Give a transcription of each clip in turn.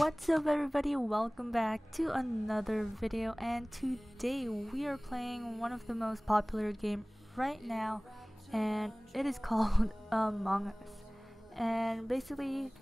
What's up everybody, welcome back to another video and today we are playing one of the most popular game right now and it is called Among Us. And basically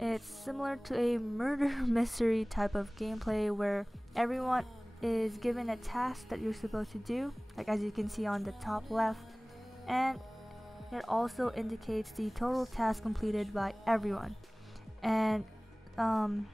it's similar to a murder mystery type of gameplay where everyone is given a task that you're supposed to do like as you can see on the top left and it also indicates the total task completed by everyone. And um,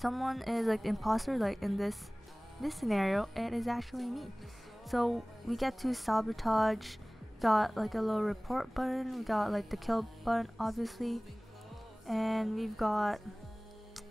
someone is like the imposter like in this this scenario it is actually me. So we get to sabotage got like a little report button we got like the kill button obviously and we've got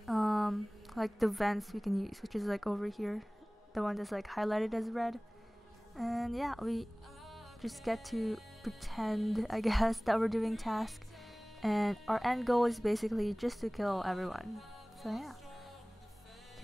um like the vents we can use which is like over here the one that's like highlighted as red. And yeah we just get to pretend I guess that we're doing task and our end goal is basically just to kill everyone. So yeah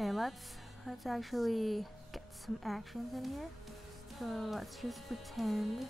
okay let's let's actually get some actions in here. So let's just pretend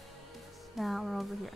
that we're over here.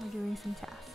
We're doing some tasks.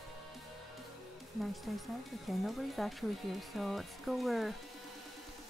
Nice nice nice. Okay nobody's actually here so let's go where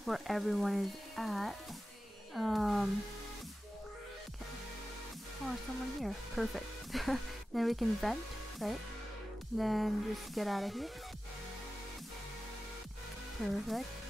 where everyone is at. Um okay. Oh someone here. Perfect. Then we can vent right? Then just get out of here. Perfect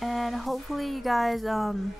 and hopefully you guys um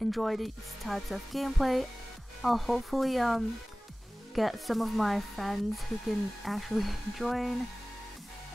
enjoy these types of gameplay. I'll hopefully um get some of my friends who can actually join.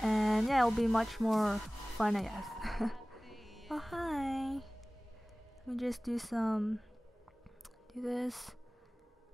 And yeah it'll be much more fun I guess. Oh hi. Let me just do some do this.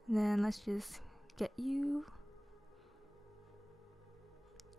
And then let's just get you.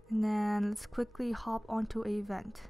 And then let's quickly hop onto a vent.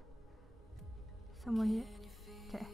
Someone here? Okay.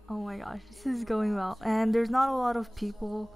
oh my gosh, this is going well. And there's not a lot of people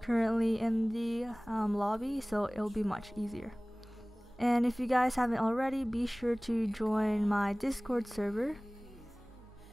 currently in the um, lobby, so it'll be much easier. And if you guys haven't already, be sure to join my Discord server.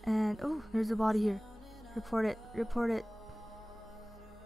And oh, there's a body here. Report it, report it.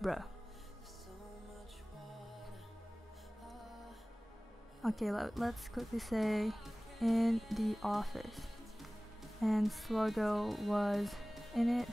Bruh. Okay, let, let's quickly say in the office. And Sluggo was in it,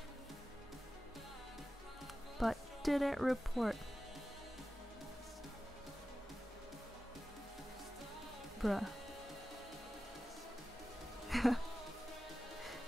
but didn't report. Bruh.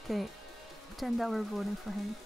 okay, pretend that we're voting for him.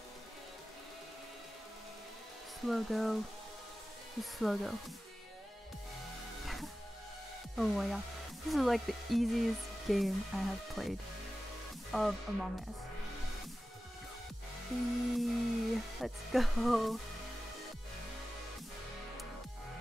Sluggo. Just Sluggo. Oh my god. This is like the easiest game I have played of Among Us. Eee, let's go.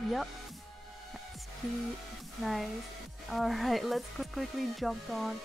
Yep. That's cute. Nice. Alright, let's quickly jump on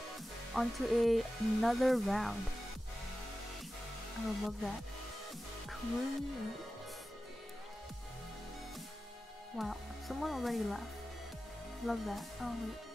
onto a, another round. I love that. Great. Wow, someone already left. Love that. Oh wait.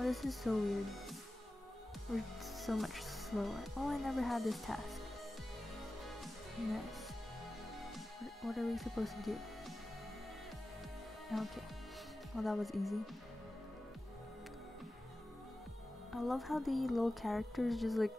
Oh, this is so weird. We're so much slower. Oh, I never had this task. Nice. What, are we supposed to do? Okay. Well, that was easy. I love how the little characters just like,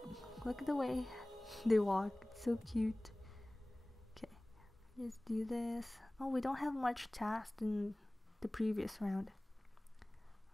look at the way they walk. It's so cute. Okay. Just do this. Oh, we don't have much task in the previous round.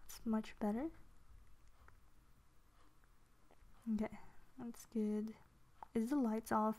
It's much better. Okay, that's good. Is the lights off?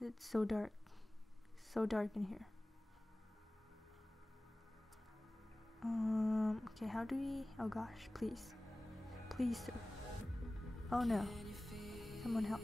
It's so dark. So dark in here. Um, okay, how do we... Oh gosh, please. Please, sir. Oh no. Someone help.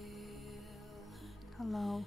Hello.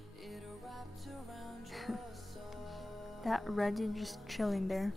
that Reggie just chilling there.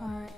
Alright.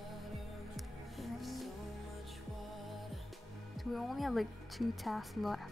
So we only have like two tasks left.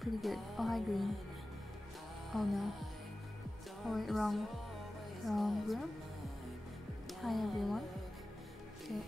Pretty good. Oh, hi, Green. Oh no. Oh wait, wrong. Wrong room. Hi everyone. Okay.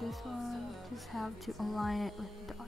This one, just have to align it with dots.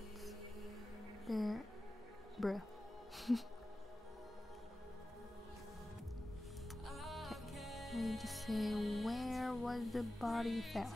The body found?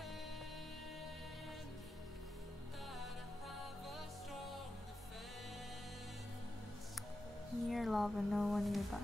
Near lava, no one nearby.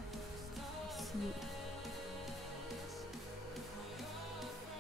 I see.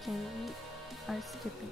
Okay, we are skipping.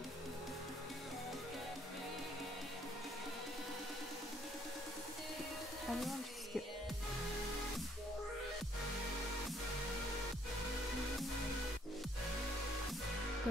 Everyone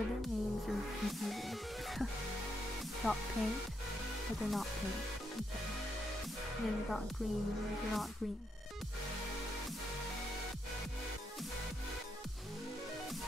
their names are confusing. got pink, but they're not pink. Okay. And then we got green, but they're not green.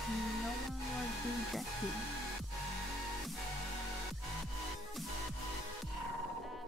No one was rejected.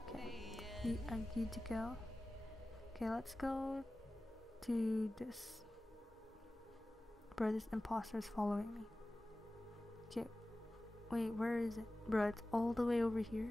Okay, we are good to go. Okay, let's go to this. Bro, this is following me. Okay, wait, where is it? Bro, it's all the way over here.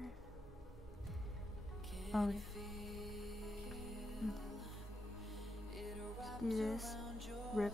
Oh, yeah. do this. Rip.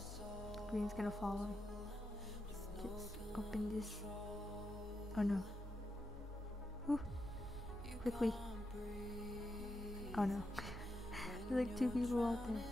Green's gonna follow. Open this. Oh no. Ooh. Quickly. Oh no. There's like two people out there.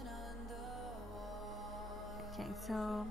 Okay, so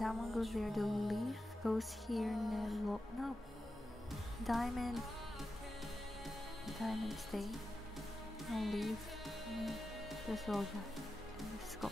that one goes there. The leaf goes here and then no. Diamond. Diamond stay. No leave this little guy. Let's go.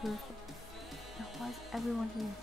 Perfect. Now why is everyone here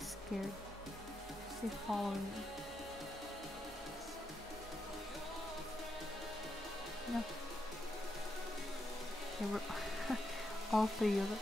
scared? They following me. No. Okay, we're all three of us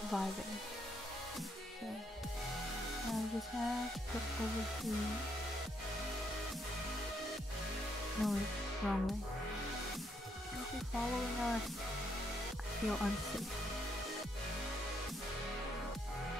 surviving. Okay. I just have to put over here. No, wait, wrong way. He following us? I feel unsafe.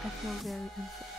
I feel very unsafe.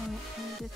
Alright, me just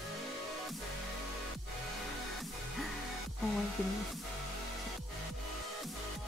Oh my goodness.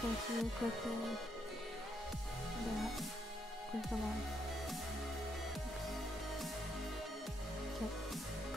Go here quickly. That. Where's the line?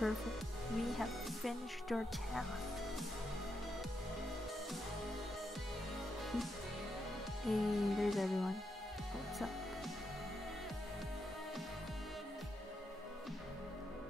Perfect. We have finished our task. hey, there's everyone. What's up?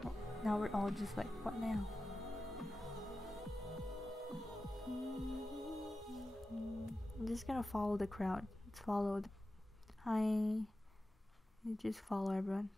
Oh, now we're all just like, what now? I'm just gonna follow the crowd. Let's follow Hi. You just follow everyone.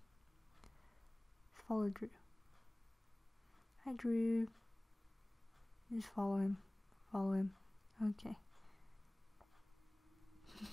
Follow Drew. Hi Drew. Just follow him. Follow him. Okay.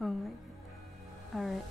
oh my god. Alright.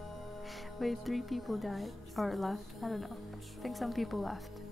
Wait, three people died or left. I don't know. I think some people left.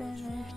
Finished.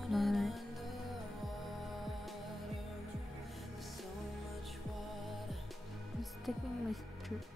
I'm sticking with truth.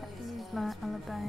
That is my alibi.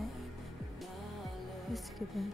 Just kidding.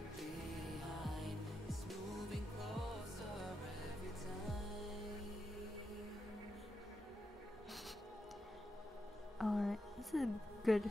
Alright, this is good,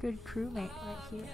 good crewmate right here.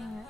Alright.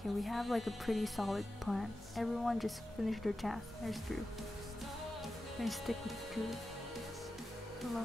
Okay, we have like a pretty solid plan. Everyone just finished their task. There's Drew. gonna stick with Drew. Hello.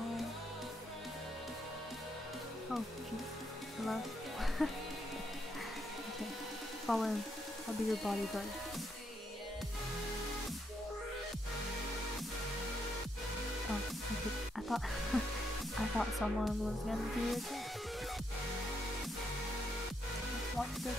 Oh, jeez. Hello. okay, follow him. I'll be your bodyguard. Thought I thought someone was gonna do it. Watch the.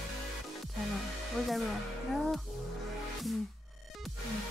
Where's everyone? No. Mm. Mm.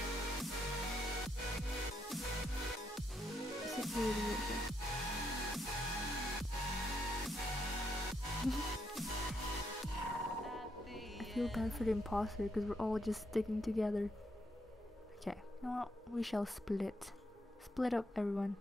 Security. I feel bad for the imposter because we're all just sticking together. Okay, what? We shall split. Split up, everyone.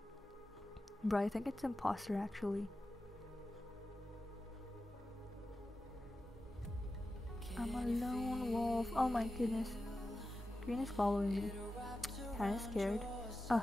Bro, I think it's imposter actually. I'm a lone wolf. Oh my goodness. Green is following me. Kinda scared. Oh.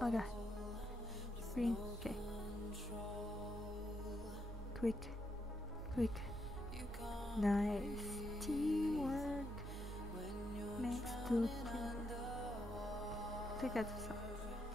Oh god. Green. Okay. Quick. Quick. Nice. Teamwork makes the. I think that's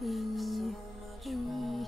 a. Hey.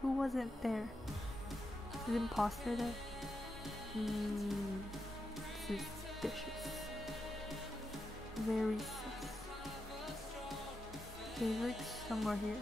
Who wasn't there? Is the imposter there? Hmm. Suspicious. Very sus. He's like somewhere here.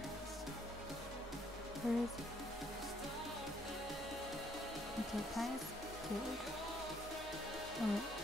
Where is he? Okay, kind of scared. Oh.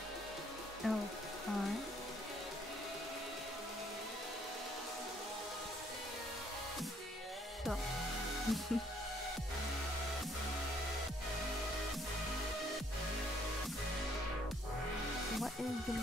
Is the?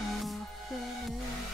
Uh, finish.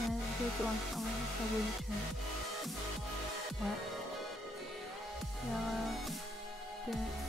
And this one on solution. What? Yellow. Didn't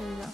There we go.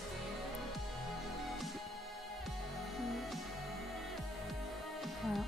Wow.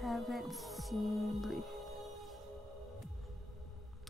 Haven't seen blue.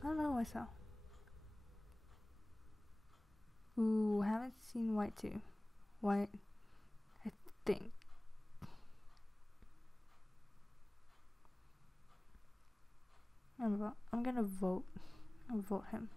I don't know myself. Ooh, haven't seen white too. White, I think. I'm, I'm gonna vote. I'll vote him.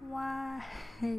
Why? Can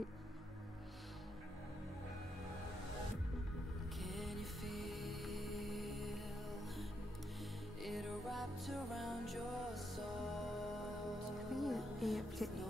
you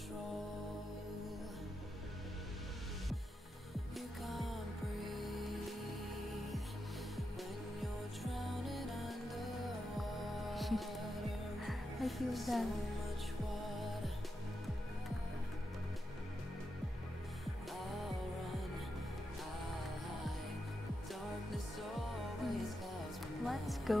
always clouds my Let's go.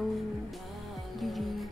GG,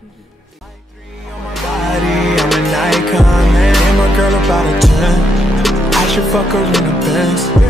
I'm an icon, man. And my girl about a 10. I should fuck her in the Benz.